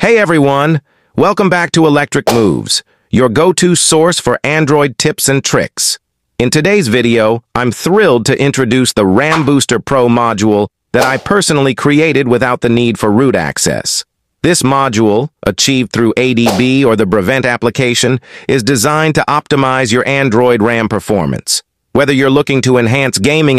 Hey everyone, welcome back to Electric Moves, your go-to source for Android tips and tricks. In today's video, I'm thrilled to introduce the RAM Booster Pro module that I personally created without the need for root access. This module, achieved through ADB or the Brevent application, is designed to optimize your Android RAM performance. Whether you're looking to enhance gaming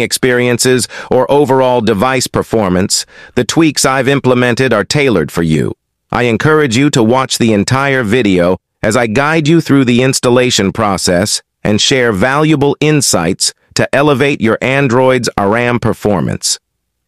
experiences or overall device performance, the tweaks I've implemented are tailored for you. I encourage you to watch the entire video as I guide you through the installation process and share valuable insights to elevate your Android's RAM performance.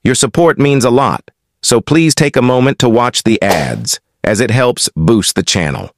Your support means a lot, so please take a moment to watch the ads, as it helps boost the channel.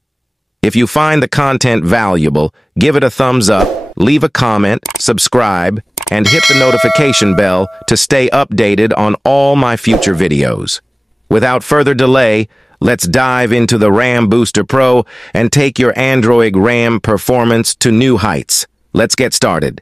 If you find the content valuable, give it a thumbs up, leave a comment, subscribe, and hit the notification bell to stay updated on all my future videos. Without further delay, let's dive into the RAM Booster Pro and take your Android RAM performance to new heights. Let's get started.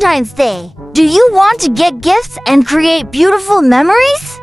Valentine's Day. Do you want to get gifts and create beautiful memories?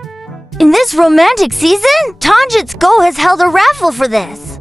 In this romantic season, Tongits Go has held a raffle for this.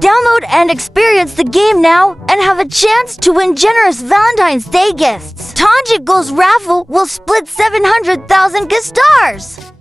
Download and experience the game now and have a chance to win generous Valentine's Day gifts. Tongits Go's raffle will split 700,000 gift stars.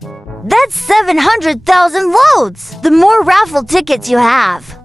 That's 700,000 loads. The more raffle tickets you have,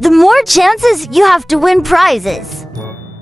the more chances you have to win prizes.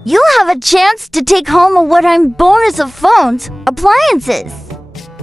You'll have a chance to take home a one-time bonus of phones, appliances,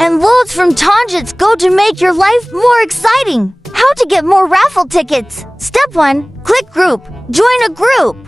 and loads from Tongits Go to make your life more exciting. How to get more raffle tickets. Step 1. Click group. Join a group.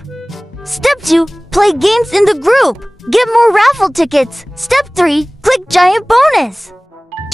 Step 2. Play games in the group. Get more raffle tickets. Step 3. Click giant bonus.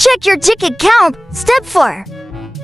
Check your ticket count. Step 4.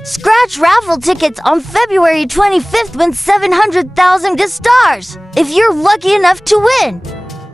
Scratch raffle tickets on February 25th win 700,000 gift stars if you're lucky enough to win.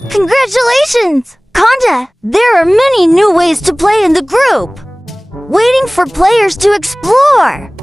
Congratulations! Conda, there are many new ways to play in the group. Waiting for players to explore.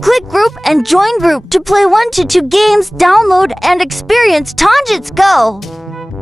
Click group and join group to play 1 to 2 games, download and experience Tongits Go.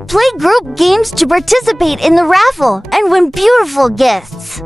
Play group games to participate in the raffle and win beautiful gifts.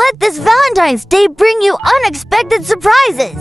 Let this Valentine's Day bring you unexpected surprises.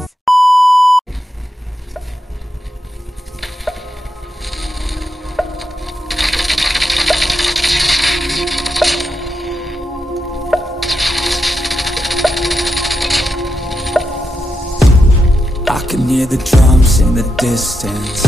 I can hear the drums in the distance.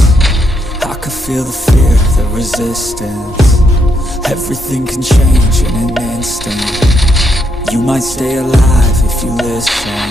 I can feel the fear, the resistance. Everything can change in an instant You might stay alive if you listen.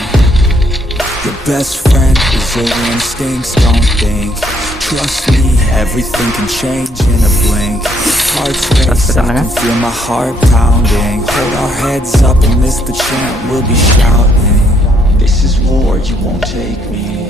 Your best friend is your instincts, don't think. Trust me, everything can change in a blink. Hearts race, I can feel my heart pounding. Hold our heads up and miss the chant, we'll be shouting. This is war, you won't take me.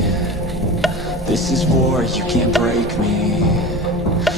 This is war, you can't break me.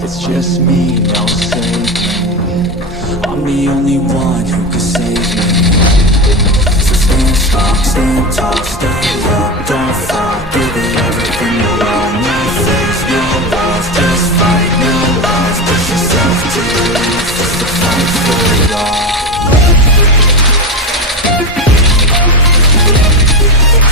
It's just me, no saving. I'm the only one who can save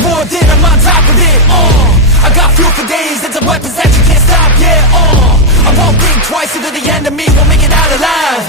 more than I'm on top of it, uh. I got fuel for days, it's a weapons that you can't stop, yeah, uh I won't think twice into the enemy, won't make it out alive.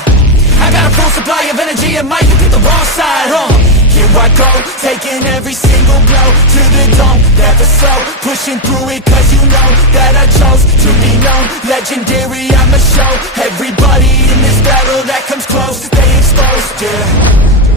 I got a full supply of energy and might you pick the wrong side, huh? Here I go, taking every single blow to the dome Never slow, pushing through it cause you know that I chose to be known. Legendary, I'ma show everybody in this battle that comes close They exposed, yeah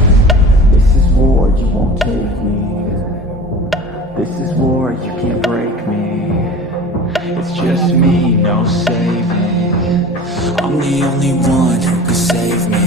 the only one who can save me.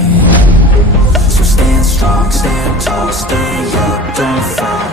So stand strong, stand tall, stay up, don't fall.